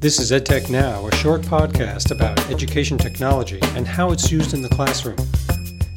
This is EdTech Now, a short podcast about education technology and how it's used in the classroom.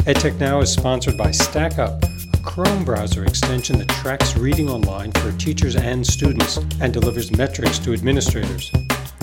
EdTech Now is sponsored by StackUp, a Chrome browser extension that tracks reading online for teachers and students and delivers metrics to administrators.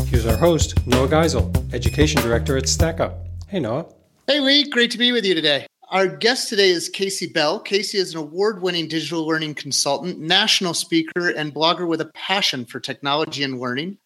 Here's our host, Noah Geisel, Education Director at StackUp. Hey, Noah. Hey, Lee. Great to be with you today. Our guest today is Kasey Bell. Kasey is an award winning digital learning consultant, national speaker, and blogger with a passion for technology and learning.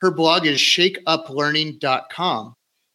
Her blog is shakeuplearning.com.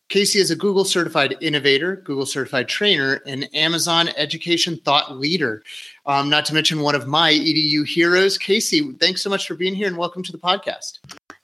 Kasey is a Google certified innovator, Google certified trainer, and Amazon education thought leader. Um, not to mention one of my EDU heroes. Kasey, thanks so much for being here and welcome to the podcast.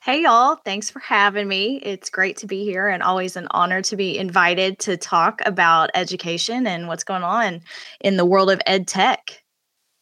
Hey, y'all. Thanks for having me. It's great to be here and always an honor to be invited to talk about education and what's going on in the world of ed tech.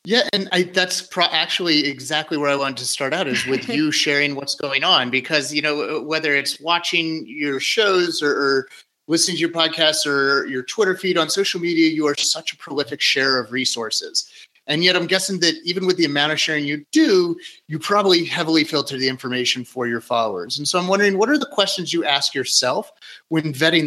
Yeah, and I, that's pro- actually exactly where I wanted to start out is with you sharing what's going on because you know uh, whether it's watching your shows or, or listening to your podcasts or your Twitter feed on social media, you are such a prolific share of resources. And yet, I'm guessing that even with the amount of sharing you do, you probably heavily filter the information for your followers. And so, I'm wondering what are the questions you ask yourself when vetting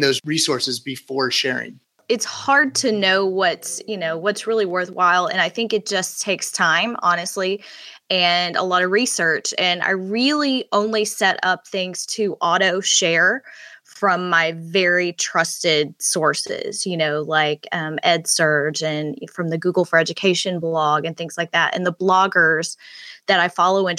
those resources before sharing? it's hard to know what's you know what's really worthwhile and i think it just takes time honestly and a lot of research and i really only set up things to auto share from my very trusted sources, you know, like um, EdSurge and from the Google for Education blog and things like that. And the bloggers that I follow and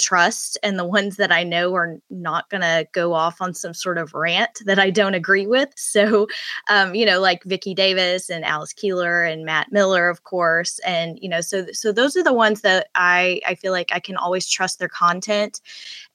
trust, and the ones that I know are not going to go off on some sort of rant that I don't agree with. So, um, you know, like Vicki Davis and Alice Keeler and Matt Miller, of course, and you know, so so those are the ones that I I feel like I can always trust their content.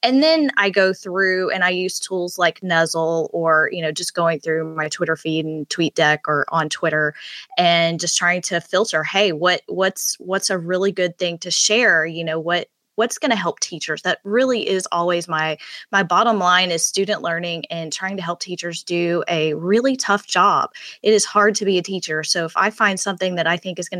And then I go through and I use tools like Nuzzle or you know just going through my Twitter feed and TweetDeck or on Twitter and just trying to filter. Hey, what what's what's a really good thing to share? You know what what's going to help teachers that really is always my my bottom line is student learning and trying to help teachers do a really tough job it is hard to be a teacher so if i find something that i think is going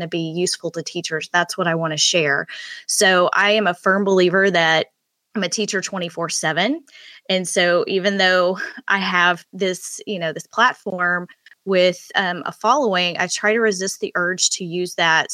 to be useful to teachers that's what i want to share so i am a firm believer that I'm a teacher 24 7. And so even though I have this, you know, this platform with um, a following, I try to resist the urge to use that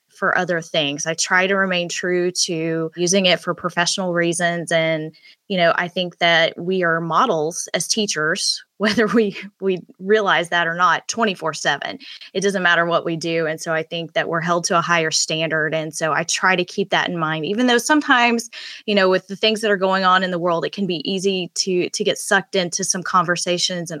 for other things. I try to remain true to using it for professional reasons and you know, I think that we are models as teachers whether we we realize that or not 24/7. It doesn't matter what we do and so I think that we're held to a higher standard and so I try to keep that in mind even though sometimes, you know, with the things that are going on in the world it can be easy to to get sucked into some conversations and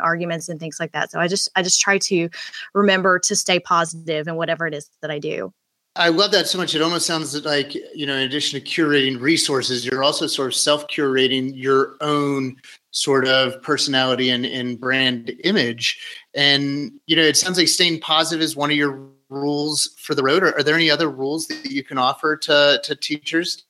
arguments and things like that. So I just I just try to remember to stay positive in whatever it is that I do. I love that so much. It almost sounds like, you know, in addition to curating resources, you're also sort of self curating your own sort of personality and, and brand image. And, you know, it sounds like staying positive is one of your rules for the road. Are, are there any other rules that you can offer to, to teachers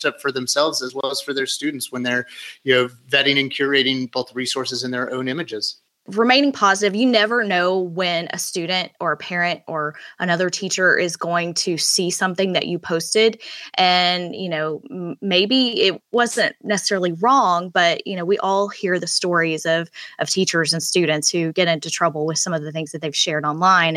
to, for themselves as well as for their students when they're, you know, vetting and curating both resources and their own images? Remaining positive you never know when a student or a parent or another teacher is going to see something that you posted. And you know maybe it wasn't necessarily wrong but you know we all hear the stories of of teachers and students who get into trouble with some of the things that they've shared online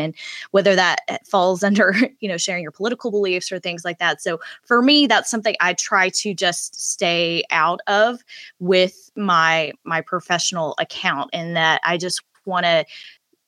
and whether that eh, falls under you know sharing your political beliefs or things like that. So for me that's something i try to just stay out of with my my professional account and that i just want to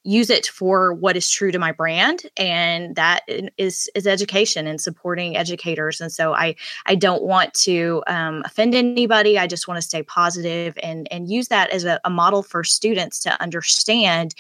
use it for what is true to my brand and that is is education and supporting educators and so i i don't want to um, offend anybody. I just want to stay positive and and use that as a, a model for students to understand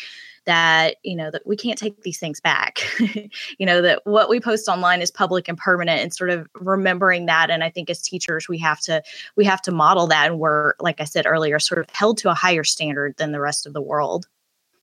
that you know that we can't take these things back. You know that what we post online is public and permanent and sort of remembering that and i think as teachers we have to we have to model that and we're like i said earlier sort of held to a higher standard than the rest of the world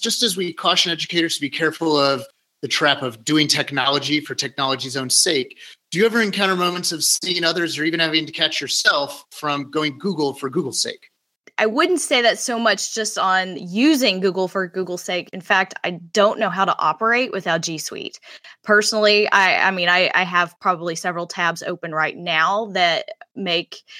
just as we caution educators to be careful of the trap of doing technology for technology's own sake, do you ever encounter moments of seeing others or even having to catch yourself from going Google for Google's sake? I wouldn't say that so much just on using Google for Google's sake. In fact, I don't know how to operate without G Suite. Personally, I, I mean, I, I have probably several tabs open right now that make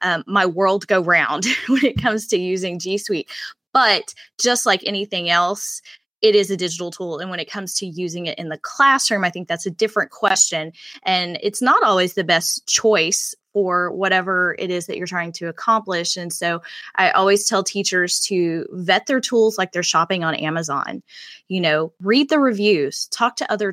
um, my world go round when it comes to using G Suite. But just like anything else, it is a digital tool. And when it comes to using it in the classroom, I think that's a different question. And it's not always the best choice for whatever it is that you're trying to accomplish. And so I always tell teachers to vet their tools like they're shopping on Amazon. You know, read the reviews, talk to other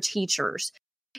teachers,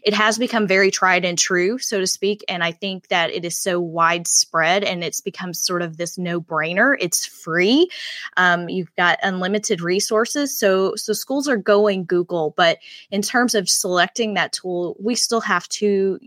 it has become very tried and true, so to speak. And I think that it is so widespread and it's become sort of this no brainer. It's free. Um, you've got unlimited resources. So, so schools are going Google, but in terms of selecting that tool, we still have to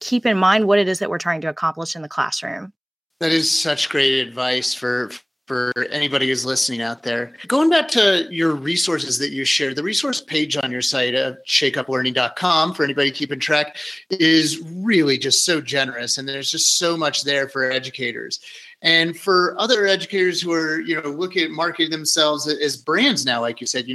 keep in mind what it is that we're trying to accomplish in the classroom. That is such great advice for for anybody who's listening out there. Going back to your resources that you shared, the resource page on your site of shakeuplearning.com for anybody keeping track is really just so generous and there's just so much there for educators. And for other educators who are, you know, looking at marketing themselves as brands now, like you said, you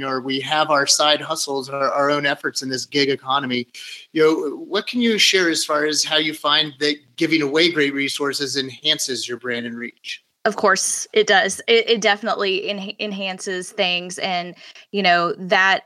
know, or we have our side hustles, our, our own efforts in this gig economy. You know, what can you share as far as how you find that giving away great resources enhances your brand and reach? Of course, it does. It, it definitely en- enhances things, and you know that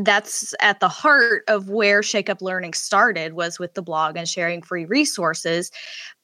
that's at the heart of where Shake Up Learning started was with the blog and sharing free resources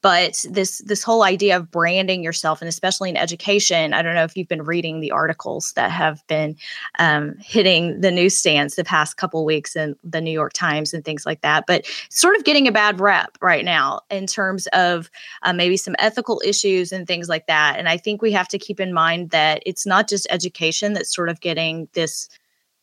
but this this whole idea of branding yourself and especially in education i don't know if you've been reading the articles that have been um, hitting the newsstands the past couple weeks in the new york times and things like that but sort of getting a bad rep right now in terms of uh, maybe some ethical issues and things like that and i think we have to keep in mind that it's not just education that's sort of getting this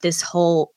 this whole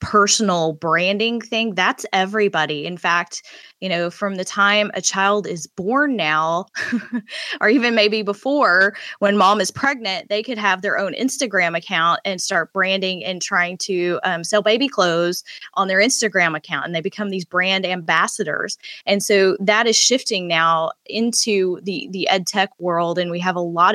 personal branding thing that's everybody. In fact you know from the time a child is born now or even maybe before when mom is pregnant they could have their own instagram account and start branding and trying to um, sell baby clothes on their instagram account and they become these brand ambassadors. And so that is shifting now into the the ed tech world and we have a lot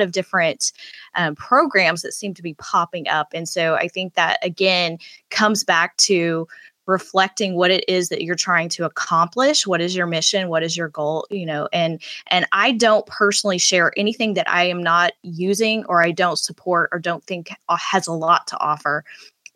of different um, programs that seem to be popping up. And so i think that again comes back to reflecting what it is that you're trying to accomplish. What is your mission? What is your goal? You know and and i don't personally share anything that i am not using or i don't support or don't think uh, has a lot to offer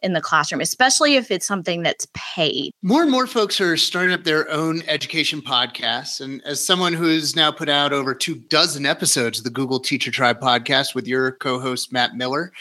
in the classroom, especially if it's something that's paid. More and more folks are starting up their own education podcasts. And as someone who's now put out over two dozen episodes of the Google Teacher Tribe podcast with your co host, Matt Miller,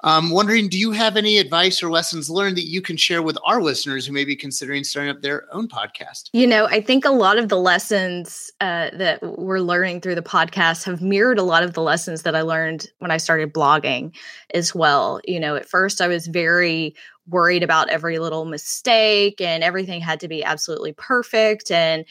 I'm wondering do you have any advice or lessons learned that you can share with our listeners who may be considering starting up their own podcast? You know, I think a lot of the lessons uh, that we're learning through the podcast have mirrored a lot of the lessons that I learned when I started blogging as well. You know, at first I was very worried about every little mistake and everything had to be absolutely perfect. And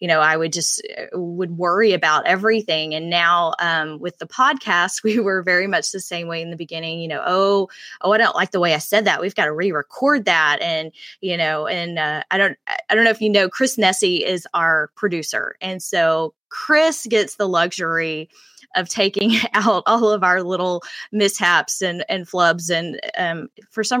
you know i would just uh, would worry about everything. And now um, with the podcast we were very much the same way in the beginning you know oh oh i don't like the way i said that. We've got to re-record that. And you know and uh, i don't i don't know if you know chris nesi is our producer. And so chris gets the luxury of taking out all of our little mishaps and, and flubs. And um, for some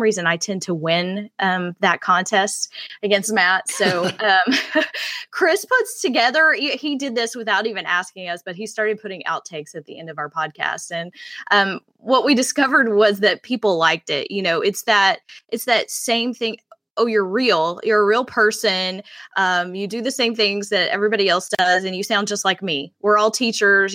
reason, I tend to win um, that contest against Matt. So um, Chris puts together, he, he, did this without even asking us, but he started putting outtakes at the end of our podcast. And um, what we discovered was that people liked it. You know, it's that, it's that same thing oh you're real you're a real person um, you do the same things that everybody else does and you sound just like me. We're all teachers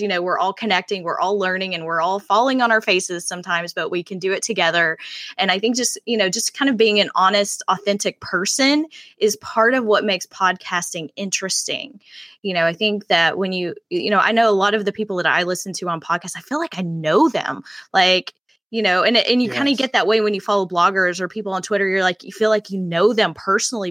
you know we're all connecting we're all learning and we're all falling on our faces sometimes but we can do it together. And i think just you know just kind of being an honest authentic person is part of what makes podcasting interesting. You know i think that when you you know i know a lot of the people that i listen to on podcasts i feel like i know them. Like you know and and you yes. kind of get that way when you follow bloggers or people on twitter you're like you feel like you know them personally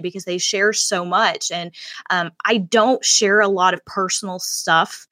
because they share so much and um, i don't share a lot of personal stuff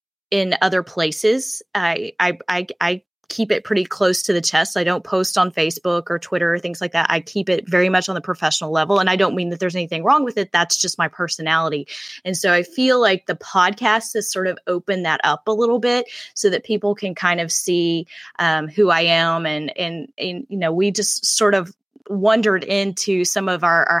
in other places i i i, I keep it pretty close to the chest. I don't post on Facebook or Twitter or things like that. I keep it very much on the professional level. And I don't mean that there's anything wrong with it. That's just my personality. And so I feel like the podcast has sort of opened that up a little bit so that people can kind of see um, who I am. And, and, and, you know, we just sort of wandered into some of our, our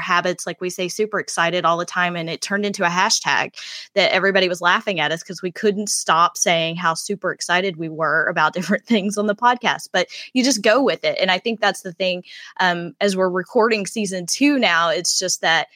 habits, like we say, super excited all the time. And it turned into a hashtag that everybody was laughing at us because we couldn't stop saying how super excited we were about different things on the podcast. But you just go with it. And I think that's the thing. Um, as we're recording season two now, it's just that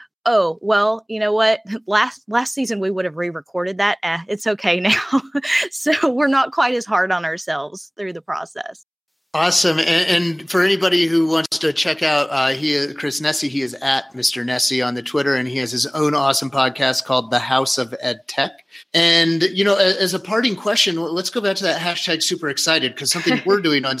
oh well you know what last last season we would have re-recorded that eh, it's okay now so we're not quite as hard on ourselves through the process Awesome. And, and, for anybody who wants to check out uh, he Chris Nesi, he is at Mr. Nesi on the Twitter, and he has his own awesome podcast called The House of Ed Tech. And you know, as, as a parting question, let's go back to that hashtag super excited because something we're doing on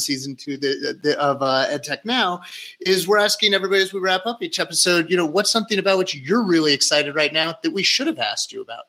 season two the, the, of uh, Ed Tech now is we're asking everybody as we wrap up each episode, you know, what's something about which you're really excited right now that we should have asked you about?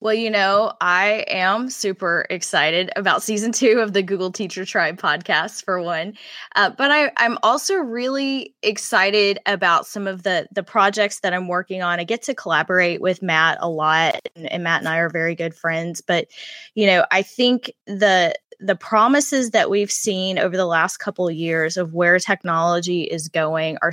Well, you know, I am super excited about season two of the Google Teacher Tribe podcast, for one. Uh, but I, I'm also really excited about some of the the projects that I'm working on. I get to collaborate with Matt a lot, and, and Matt and I are very good friends. But you know, I think the the promises that we've seen over the last couple of years of where technology is going are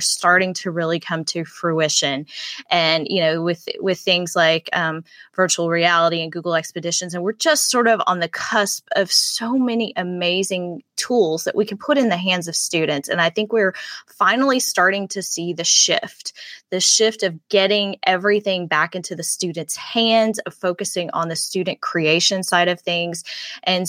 starting to really come to fruition. And you know with with things like um, virtual reality and google expeditions and we're just sort of on the cusp of so many amazing tools that we can put in the hands of students. And i think we're finally starting to see the shift the shift of getting everything back into the student's hands of focusing on the student creation side of things. And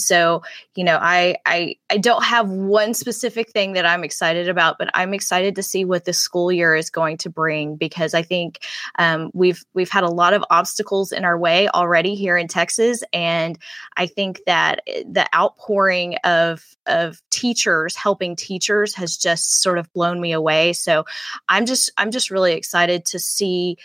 so you know I, I i don't have one specific thing that i'm excited about but i'm excited to see what the school year is going to bring because i think um, we've we've had a lot of obstacles in our way already here in texas. And i think that eh, the outpouring of of teachers helping teachers has just sort of blown me away. So i'm just i'm just really excited to see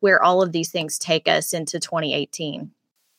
where all of these things take us into 2018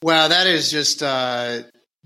Wow, that is just uh,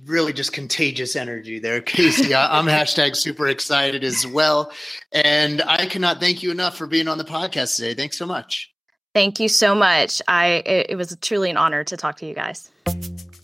really just contagious energy there, Kasey. I'm hashtag super excited as well. And I cannot thank you enough for being on the podcast today. Thanks so much. Thank you so much. I it, it was truly an honor to talk to you guys.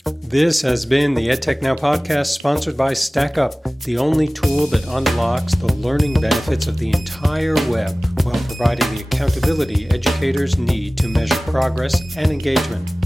This has been the EdTech Now podcast sponsored by StackUp, the only tool that unlocks the learning benefits of the entire web while providing the accountability educators need to measure progress and engagement.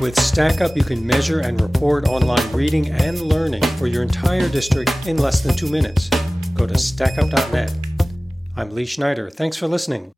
With StackUp, you can measure and report online reading and learning for your entire district in less than two minutes. Go to stackup.net. I'm Lee Schneider. Thanks for listening.